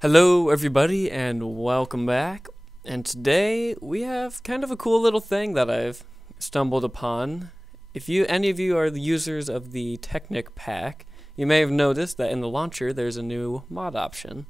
Hello, everybody, and welcome back. And today we have kind of a cool little thing that I've stumbled upon. If you, any of you, are the users of the Technic pack, you may have noticed that in the launcher there's a new mod option.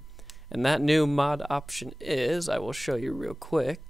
And that new mod option is, I will show you real quick,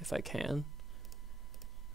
if I can.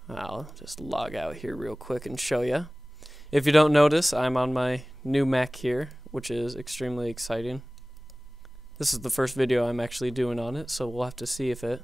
I'll just log out here real quick and show you. If you don't notice, I'm on my new Mac here, which is extremely exciting. This is the first video I'm actually doing on it, so we'll have to see if it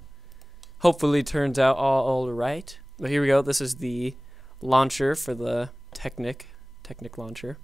hopefully turns out all, all right. But here we go. This is the launcher for the Technic, Technic launcher.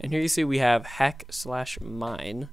And here you see we have hack slash mine.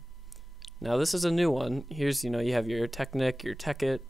Now this is a new one. Here's, you know, you have your Technic, your Tekkit,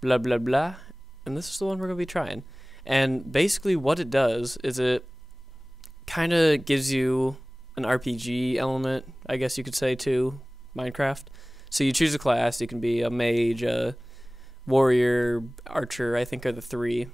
blah, blah, blah. And this is the one we're going to be trying. And basically what it does is it kind of gives you an RPG element, I guess you could say, to Minecraft. So you choose a class. You can be a mage, a warrior, archer, I think are the three.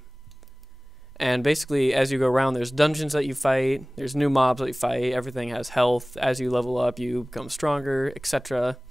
And basically, as you go around, there's dungeons that you fight, there's new mobs that you fight, everything has health. As you level up, you become stronger, etc.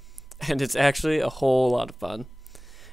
And it's actually a whole lot of fun.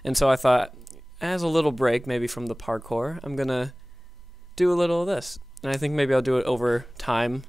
And so I thought, as a little break, maybe from the parkour, I'm going to do a little of this. And I think maybe I'll do it over time.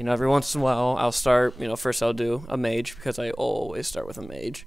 You know, every once in a while, I'll start, you know, first I'll do a mage because I always start with a mage.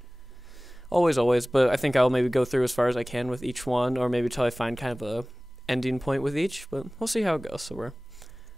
Always, always. But I think I'll maybe go through as far as I can with each one, or maybe till I find kind of a ending point with each. But we'll see how it goes. So we're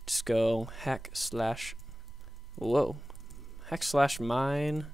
just go hack slash, whoa, hack slash mine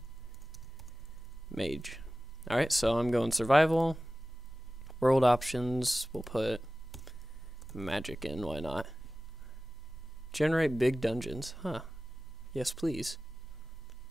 mage. All right, so I'm going survival, world options. We'll put magic in. Why not? Generate big dungeons. Huh. Yes, please.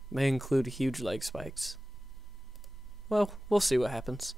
May include huge leg spikes. Well, we'll see what happens.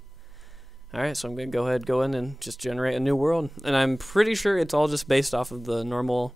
Alright, so I'm going to go ahead, go in, and just generate a new world. And I'm pretty sure it's all just based off of the normal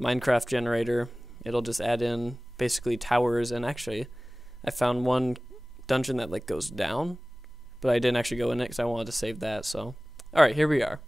Minecraft generator. It'll just add in basically towers, and actually, I found one dungeon that like goes down, but I didn't actually go in it because I wanted to save that, so. Alright, here we are.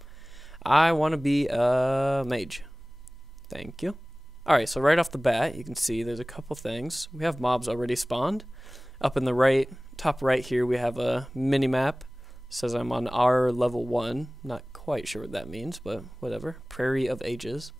I want to be a mage. Thank you. Alright, so right off the bat, you can see there's a couple things. We have mobs already spawned. Up in the right, top right here, we have a mini map. says I'm on R level 1. Not quite sure what that means, but whatever. Prairie of Ages.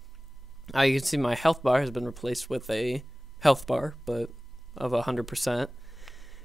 Uh, you can see my health bar has been replaced with a health bar, but of 100%.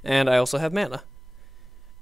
And I also have mana.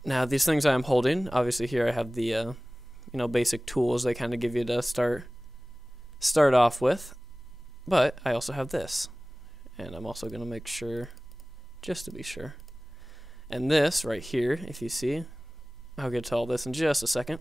Now, these things I'm holding, obviously here I have the, uh, you know, basic tools they kind of give you to start start off with. But I also have this. And I'm also going to make sure, just to be sure. And this right here, if you see, I'll get to all this in just a second.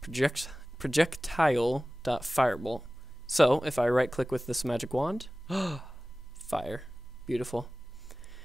Project projectile dot firebolt. So if I right click with this magic wand, fire, beautiful.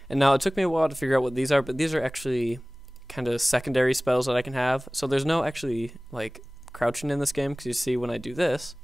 And now it took me a while to figure out what these are, but these are actually kind of secondary spells that I can have. So there's no actually like crouching in this game because you see when I do this,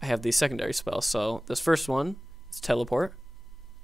I have these secondary spells. So this first one is teleport.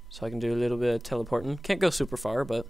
So I can do a little bit of teleporting. Can't go super far, but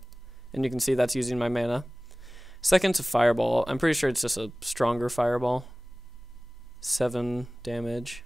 and you can see that's using my mana. Second's a fireball. I'm pretty sure it's just a stronger fireball. Seven damage.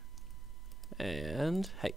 And hey.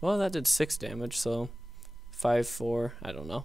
Well, that did six damage, so five, four, I don't know.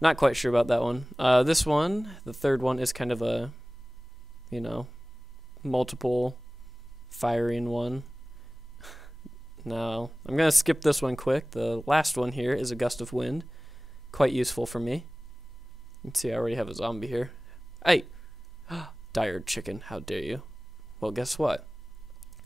Not quite sure about that one. Uh, this one, the third one, is kind of a, you know, multiple firing one. now, I'm going to skip this one quick. The last one here is a gust of wind. Quite useful for me. Can see I already have a zombie here. Hey! Dire chicken, how dare you. Well, guess what?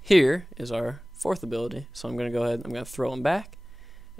Here is our fourth ability. So I'm going to go ahead, I'm going to throw him back.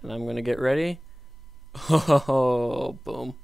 And I'm going to get ready. Oh, boom.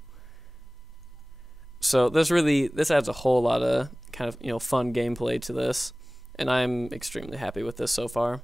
So this really, this adds a whole lot of kind of, you know, fun gameplay to this and I'm extremely happy with this so far.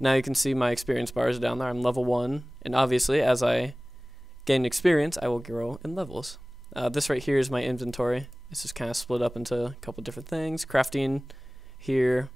Now you can see my experience bars down there. I'm level 1, and obviously as I gain experience, I will grow in levels. Uh, this right here is my inventory. It's just kind of split up into a couple different things. Crafting here,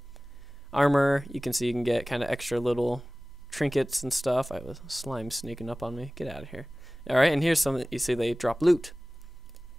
armor. You can see you can get kind of extra little trinkets and stuff. I have a slime sneaking up on me. Get out of here. Alright, and here's something you see they drop loot,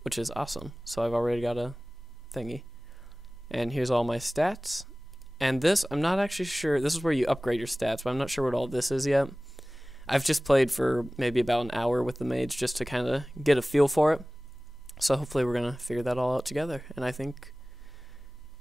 which is awesome. So I've already got a thingy. And here's all my stats. And this, I'm not actually sure. This is where you upgrade your stats, but I'm not sure what all this is yet. I've just played for maybe about an hour with the mage just to kind of get a feel for it. So hopefully we're gonna figure that all out together. And I think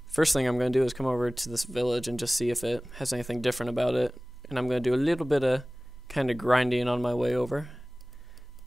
first thing I'm gonna do is come over to this village and just see if it has anything different about it. And I'm gonna do a little bit of kind of grinding on my way over.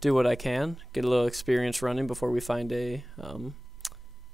Do what I can, get a little experience running before we find a um,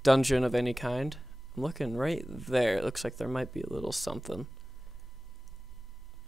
dungeon of any kind. Looking right there. It looks like there might be a little something.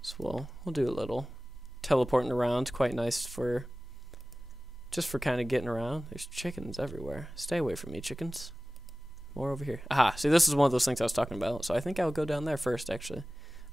So we'll, we'll do a little teleporting around. Quite nice for just for kind of getting around. There's chickens everywhere. Stay away from me, chickens. More over here. Aha, see this is one of those things I was talking about. So I think I'll go down there first, actually.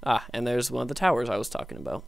Ah, and there's one of the towers I was talking about.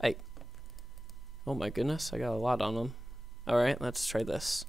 Hey. Oh my goodness, I got a lot on them. Alright, let's try this.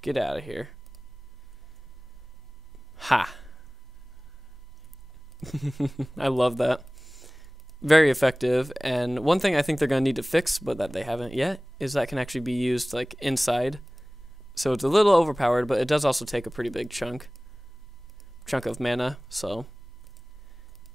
Get out of here. Ha. I love that very effective. And one thing I think they're going to need to fix, but that they haven't yet, is that can actually be used like inside. So it's a little overpowered, but it does also take a pretty big chunk chunk of mana. So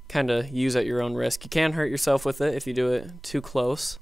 kind of use at your own risk. You can hurt yourself with it if you do it too close.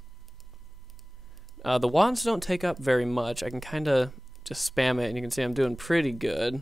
Uh, the wands don't take up very much. I can kind of just spam it, and you can see I'm doing pretty good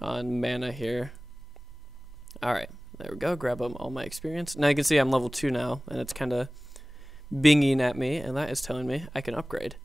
on mana here. All right. There we go. Grab them all my experience. Now you can see I'm level 2 now, and it's kind of binging at me, and that is telling me I can upgrade.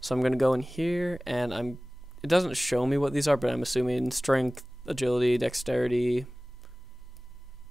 So I'm going to go in here, and I'm. It doesn't show me what these are, but I'm assuming strength, agility, dexterity,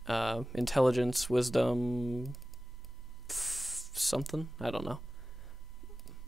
uh, intelligence, wisdom, something. I don't know.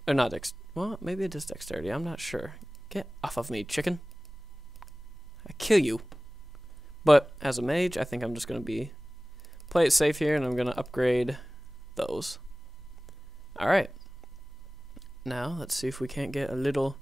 Or not dex. Well, maybe it is dexterity. I'm not sure. Get off of me, chicken. I kill you. But as a mage, I think I'm just going to be play it safe here, and I'm going to upgrade those. Alright. Now, let's see if we can't get a little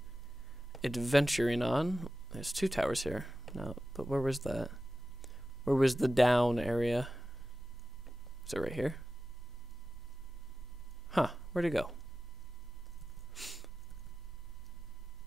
adventuring on. There's two towers here. No, but where was that? Where was the down area? Is it right here? Huh, where'd it go?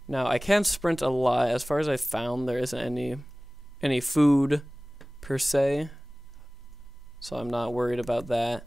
Now, I can sprint a lot. As far as I found, there isn't any any food per se. So I'm not worried about that.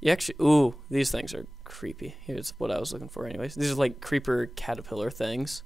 You actually, ooh, these things are creepy. Here's what I was looking for, anyways. These are like creeper caterpillar things.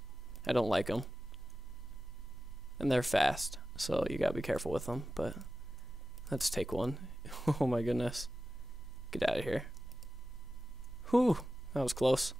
I don't like them. And they're fast, so you gotta be careful with them. But let's take one. oh my goodness. Get out of here. Whew, that was close.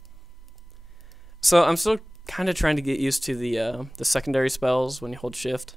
So I'm still kind of trying to get used to the uh, the secondary spells when you hold shift.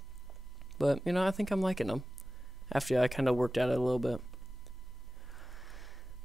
But, you know, I think I'm liking them. After I kind of worked at it a little bit.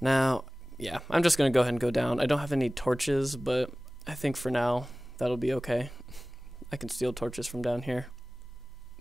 Now, yeah, I'm just going to go ahead and go down. I don't have any torches, but I think for now that'll be okay. I can steal torches from down here.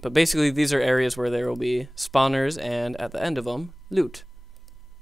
But basically, these are areas where there will be spawners and at the end of them, loot.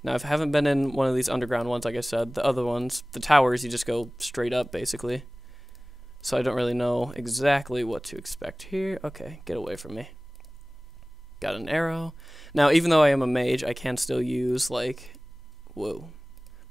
Now, if I haven't been in one of these underground ones, like I said, the other ones, the towers, you just go straight up, basically. So I don't really know exactly what to expect here. Okay, get away from me. Got an arrow. Now, even though I am a mage, I can still use, like, whoa,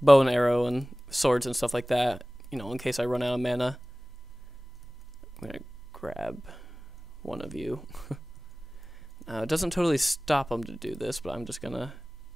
bow and arrow and swords and stuff like that, you know, in case I run out of mana. I'm going to grab one of you. now, uh, it doesn't totally stop them to do this, but I'm just going to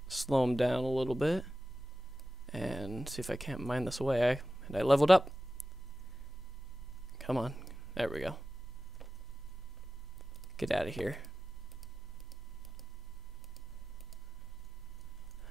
slow them down a little bit and see if I can't mine this away. And I leveled up. Come on. There we go. Get out of here.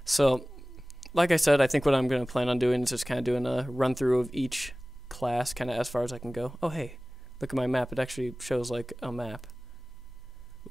So, like I said, I think what I'm going to plan on doing is just kind of doing a run through of each class, kind of as far as I can go. Oh, hey, look at my map. It actually shows like a map.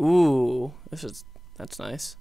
Ooh, this is that's nice.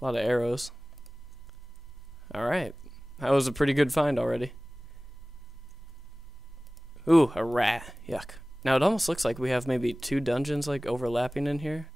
A lot of arrows. All right, that was a pretty good find already. Ooh, a rat. Yuck. Now it almost looks like we have maybe two dungeons like overlapping in here.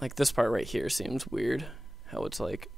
Like this part right here seems weird. How it's like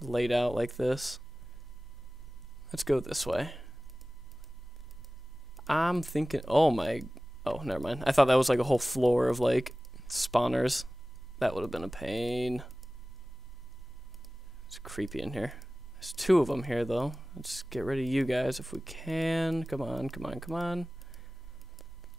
laid out like this. Let's go this way. I'm thinking, oh my, oh, never mind. I thought that was like a whole floor of like spawners. That would have been a pain. It's creepy in here. There's two of them here though. Let's get rid of you guys if we can. Come on, come on, come on.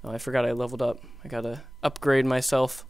Oh, I forgot I leveled up. I gotta upgrade myself.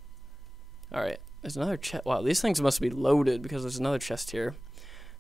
Alright. There's another chest. Wow, these things must be loaded because there's another chest here.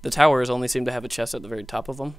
The towers only seem to have a chest at the very top of them.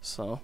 So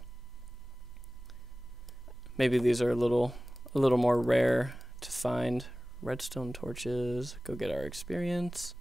maybe these are a little a little more rare to find. Redstone torches. Go get our experience.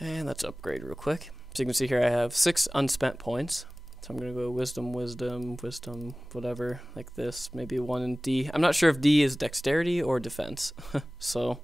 And let's upgrade real quick. So you can see here I have six unspent points. So I'm going to go wisdom, wisdom, wisdom, whatever, like this. Maybe one in D. I'm not sure if D is dexterity or defense. so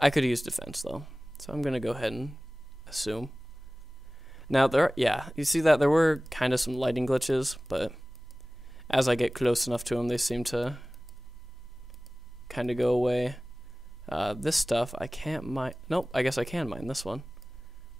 I could use defense though. So I'm going to go ahead and assume. Now there, are, yeah, you see that there were kind of some lighting glitches, but as I get close enough to them, they seem to kind of go away. Uh, this stuff I can't mine. Nope, I guess I can mine this one.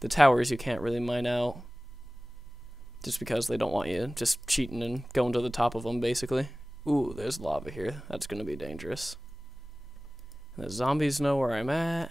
The towers you can't really mine out just because they don't want you just cheating and going to the top of them, basically. Ooh, there's lava here. That's going to be dangerous. The zombies know where I'm at.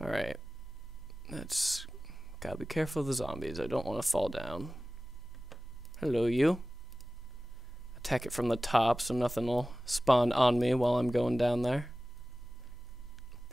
Alright. That's... Gotta be careful of the zombies. I don't want to fall down. Hello, you. Attack it from the top so nothing will spawn on me while I'm going down there.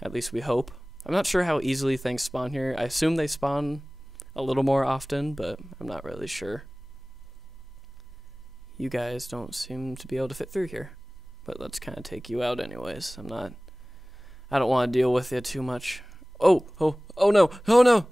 At least we hope. I'm not sure how easily things spawn here. I assume they spawn a little more often, but I'm not really sure. You guys don't seem to be able to fit through here. But let's kind of take you out anyways. I'm not... I don't want to deal with you too much. Oh, oh, oh no, oh no!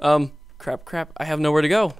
Um, crap, crap, I have nowhere to go.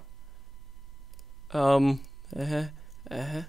Um, uh-huh, uh-huh.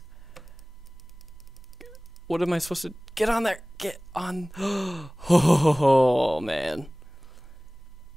What am I supposed to... Get on there! Get on... Oh, man.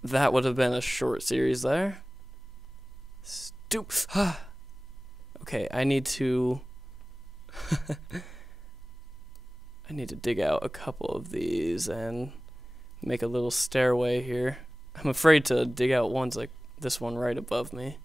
That would have been a short series there. Stoop. okay, I need to... I need to dig out a couple of these and make a little stairway here. I'm afraid to dig out ones like this one right above me.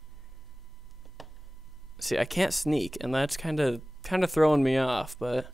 See, I can't sneak, and that's kind of kind of throwing me off, but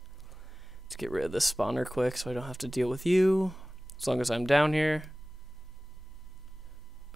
let's get rid of this spawner quick so I don't have to deal with you. As long as I'm down here.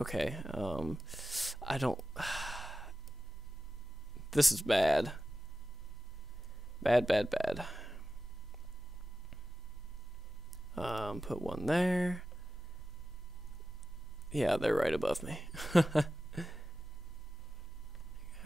Okay, um, I don't... this is bad. Bad, bad, bad. Um, put one there. Yeah, they're right above me.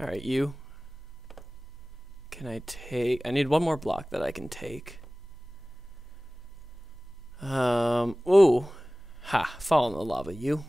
Alright, you. Can I take... I need one more block that I can take. Um, ooh. Ha, fall in the lava, you.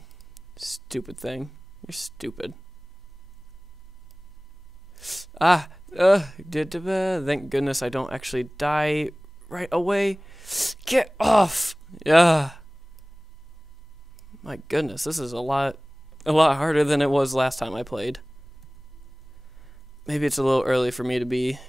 Stupid thing. You're stupid. Ah, uh, thank goodness I don't actually die right away. Get off! Yeah. My goodness, this is a lot, a lot harder than it was last time I played. Maybe it's a little early for me to be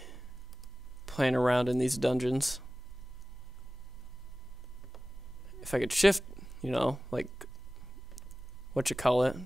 playing around in these dungeons. If I could shift, you know, like what you call it,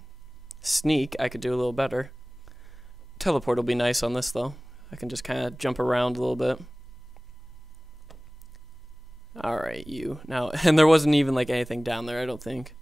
sneak, I could do a little better. Teleport will be nice on this though. I can just kind of jump around a little bit. Alright, you. Now, and there wasn't even like anything down there, I don't think.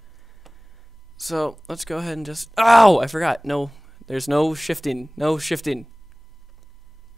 So, let's go ahead and just... Oh, I forgot. No, there's no shifting. No shifting.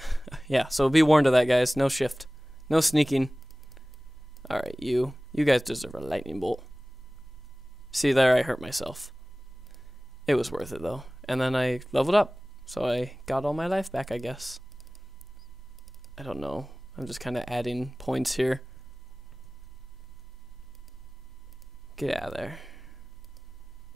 yeah, so be warned of that, guys. No shift. No sneaking. Alright, you. You guys deserve a lightning bolt. See there, I hurt myself. It was worth it though. And then I leveled up. So I got all my life back, I guess. I don't know. I'm just kind of adding points here. Get out of there.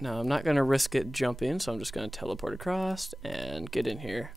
Now, I'm not going to risk it jumping, so I'm just going to teleport across and get in here.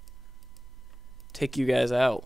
Take you guys out.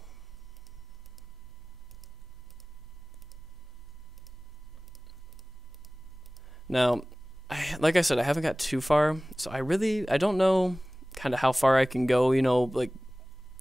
Now, I, like I said, I haven't got too far, so I really I don't know kind of how far I can go. You know, like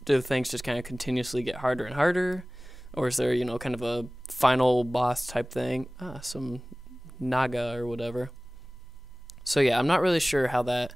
do things just kind of continuously get harder and harder, or is there you know kind of a final boss type thing? Ah, some Naga or whatever. So yeah, I'm not really sure how that.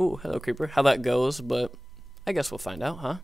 Ooh, hello creeper. How that goes, but I guess we'll find out, huh?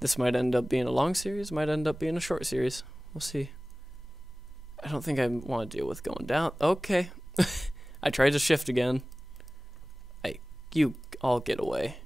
This might end up being a long series, might end up being a short series. We'll see. I don't think I want to deal with going down. Okay. I tried to shift again. I, you all get away.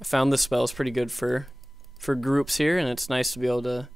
I found this spell is pretty good for for groups here, and it's nice to be able to.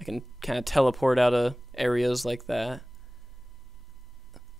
I can kind of teleport out of areas like that.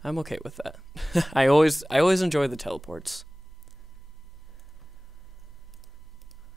I'm okay with that. I always I always enjoy the teleports.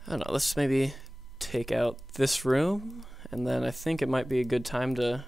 I don't know. Let's maybe take out this room, and then I think it might be a good time to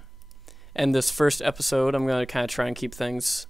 end this first episode. I'm going to kind of try and keep things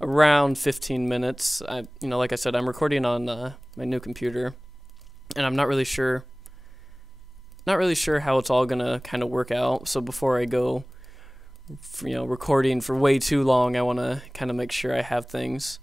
around 15 minutes. I, you know, like I said, I'm recording on uh, my new computer, and I'm not really sure, not really sure how it's all gonna kind of work out. So before I go, you know, recording for way too long, I want to kind of make sure I have things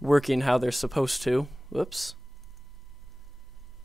working how they're supposed to. Whoops.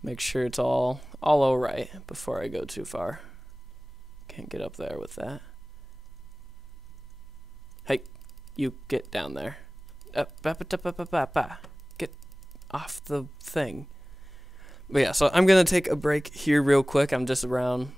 Make sure it's all all alright before I go too far. Can't get up there with that. Hey, you get down there. Uh, get off the thing. But yeah, so I'm going to take a break here real quick. I'm just around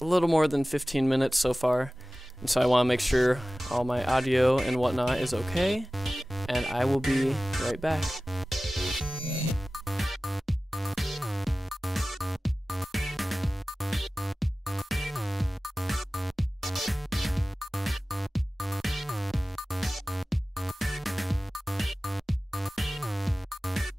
a little more than 15 minutes so far. And so I want to make sure all my audio and whatnot is okay. And I will be right back.